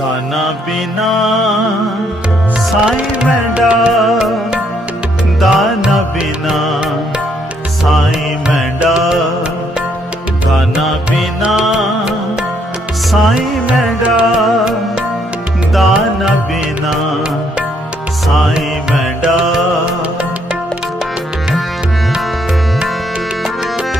ਦਾਨਾ ਬਿਨਾ ਸਾਈਂ ਮੈਂਡਾ, ਦਾਨਾ ਬਿਨਾ ਸਾਈਂ ਮੈਂਡਾ, ਦਾਨਾ ਬਿਨਾ ਸਾਈਂ ਮੈਂਡਾ, ਦਾਨਾ ਬਿਨਾ ਸਾਈ ਮੈਂਡਾ।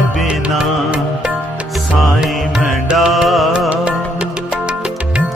ਬਿਨਾ ਸਾਈਂ ਮੈਂਡਾ।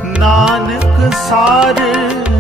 ਨਾਨਕ ਸਾਰ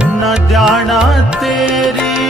ਨ ਜਾਣਾ ਤੇਰੀ।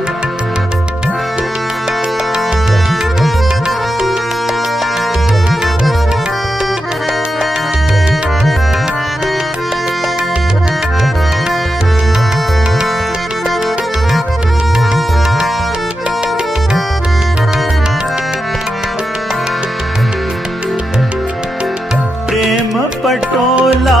ਪਟੋਲਾ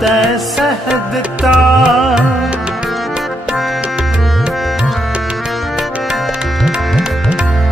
ਤੈ ਸਹਦਤਾ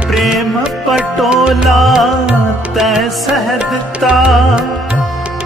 ਪ੍ਰੇਮ ਪਟੋਲਾ ਤੈ ਸਹਦਤਾ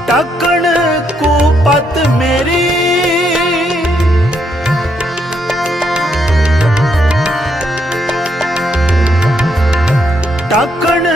ਟਕਣ ਕੋ ਪਤ ਮੇਰੀ ਟਕਣ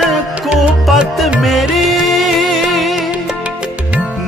ਕੋ ਪਤ ਮੇਰੀ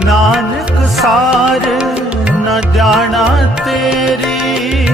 ਨਾਨਕ ਸਾਰ ਨ ਜਾਣਾ ਤੇਰੀ।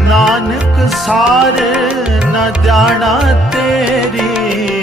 ਨਾਨਕ ਸਾਰ ਨ ਜਾਣਾ ਤੇਰੀ।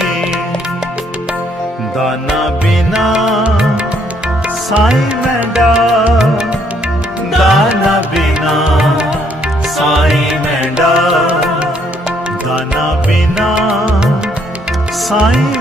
ਦਾਨਾ ਬਿਨਾ ਸਾਈਂ ਮੈਂਡਾ ਦਾਨਾ 彩。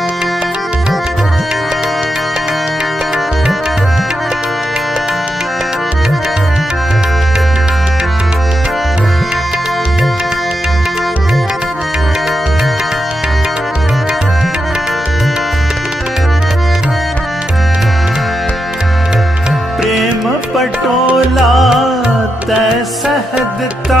ਦਿੱਤਾ।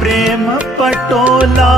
ਪ੍ਰੇਮ ਪਟੋਲਾ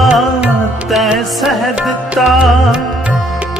ਤੈ ਸਹਦਤਾ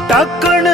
ਟਕਣ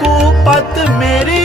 ਕੋ ਪਤ ਮੇਰੀ।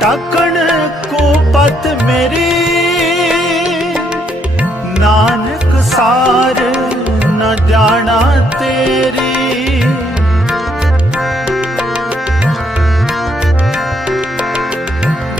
ਟਕਣ ਕੋ ਪਤ ਮੇਰੀ। ਨਾਨਕ ਸਾਰ ਜਾਣਾ ਤੇਰੀ।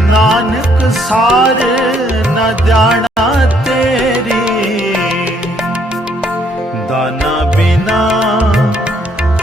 ਨਾਨਕ ਸਾਰ ਨ ਜਾਣਾ ਤੇਰੀ। ਦਾਨਾ ਬਿਨਾ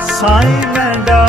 ਸਾਈਂ ਮੈਂਡਾ।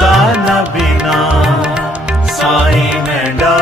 ਦਾਨਾ ਬਿਨਾ ਸਾਈਂ ਮੈਂਡਾ।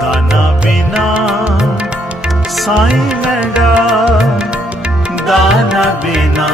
ਦਾਨਾ ਬਿਨਾ ਸਾਈਂ न बिना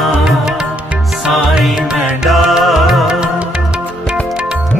साईं मैडा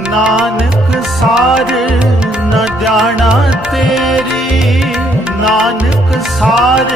नानक सार न ॼाणा तेरी नानक सार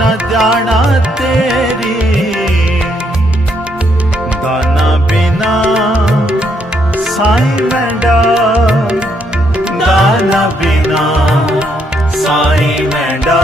न ॼाणा तेरी ਦਾਨਾ ਬਿਨਾ ਸਾਈਂ ਮੈਂਡਾ ਦਾਨਾ ਬਿਨਾ ਸਾਈਂ ਮੈਂਡਾ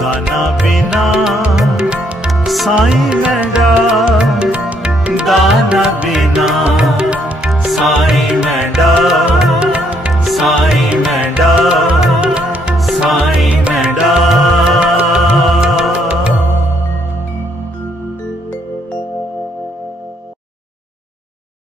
ਦਾਨਾ ਬਿਨਾ ਸਾਈਂ ਮੈਂ